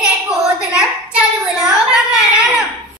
Yes, echo.